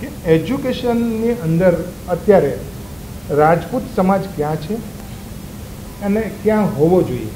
કે એજ્યુકેશનની અંદર અત્યારે રાજપૂત સમાજ ક્યાં છે અને ક્યાં હોવો જોઈએ?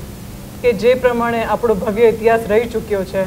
કે જે પ્રમાણે આપણો ભવ્ય ઇતિહાસ રહી ચૂક્યો છે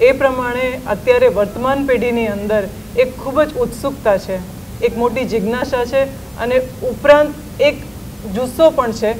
એ પ્રમાણે અત્યારે વર્તમાન પેઢીની અંદર એક ખૂબ જ ઉત્સુકતા છે એક મોટી જિજ્ઞાસા છે અને ઉપરાંત એક જુસ્સો પણ છે.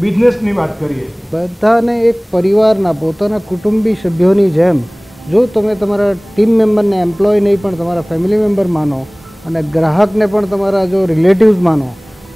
બિઝનેસની વાત કરીએ. બધાને એક પરિવારના પોતાના કુટુંબી સભ્યોની જેમ જો તમે તમારા ટીમ મેમ્બરને એમ્પ્લોય નહીં પણ તમારા ફેમિલી મેમ્બર માનો અને ગ્રાહકને પણ તમારા જો રિલેટિવ્સ માનો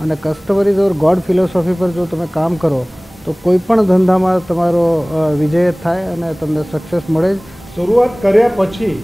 અને customer is our god philosophy પર જો તમે કામ કરો, તો કોઈ પણ ધંધામાં તમારો વિજય થાય અને તમને સક્સેસ મળે શરૂઆત કર્યા પછી,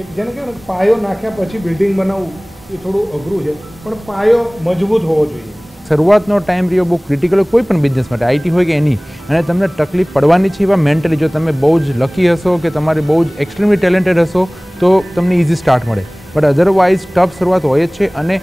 એક જેને કે પાયો નાખ્યા પછી બિલ્ડિંગ બનાવવું એ થોડું અઘરું છે, પણ પાયો મજબૂત હોવો જોઈએ. શરૂઆતનો ટાઈમ રહ્યો બહુ ક્રિટિકલ કોઈ પણ બિઝનેસ માટે આઈટી હોય કે એની અને તમને તકલીફ પડવાની છે એવા મેન્ટલી જો તમે બહુ જ લકી હશો કે તમારે બહુ જ એક્સ્ટ્રીમલી ટેલેન્ટેડ હશો તો તમને ઇઝી સ્ટાર્ટ મળે. બટ અધરવાઇઝ ટફ શરૂઆત હોય જ છે અને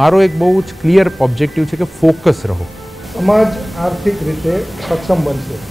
મારો એક બહુ જ ક્લિયર ઓબ્જેક્ટિવ છે કે ફોકસ રહો. સમાજ આર્થિક રીતે સક્ષમ બનશે.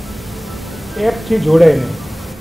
એપથી જોડાઈને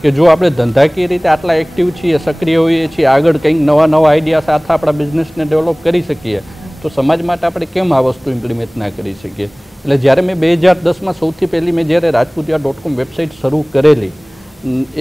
કે જો આપણે ધંધાકીય રીતે આટલા એક્ટિવ છીએ સક્રિય હોઈએ છીએ આગળ કંઈક નવા નવા આઈડિયા સાથે આપણા બિઝનેસને ડેવલપ કરી શકીએ તો સમાજ માટે આપણે કેમ આ વસ્તુ ઇમ્પ્લિમેન્ટ ના કરી શકીએ? એટલે જ્યારે મેં બે હજાર દસમાં સૌથી પહેલી મેં જ્યારે રાજપૂતિયા ડોટ કોમ વેબસાઇટ શરૂ કરેલી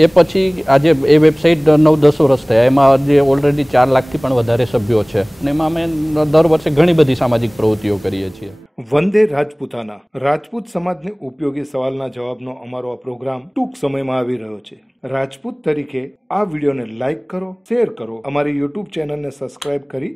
એ પછી આજે એ વેબસાઇટ નવ દસ વર્ષ થયા. એમાં આજે ઓલરેડી ચાર લાખથી પણ વધારે સભ્યો છે. અને એમાં અમે દર વર્ષે ઘણી બધી સામાજિક પ્રવૃત્તિઓ કરીએ છીએ. વંદે રાજપૂતાના. રાજપૂત સમાજને ઉપયોગી સવાલના જવાબનો અમારો આ પ્રોગ્રામ ટૂંક સમયમાં આવી રહ્યો છે. રાજપૂત તરીકે આ વિડીયોને લાઇક કરો, શેર કરો. અમારી યુટ્યુબ ચેનલને સબસ્ક્રાઇબ કરી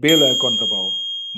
બેલ આઇકોન દબાવો.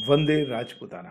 વંદે રાજપૂતાના.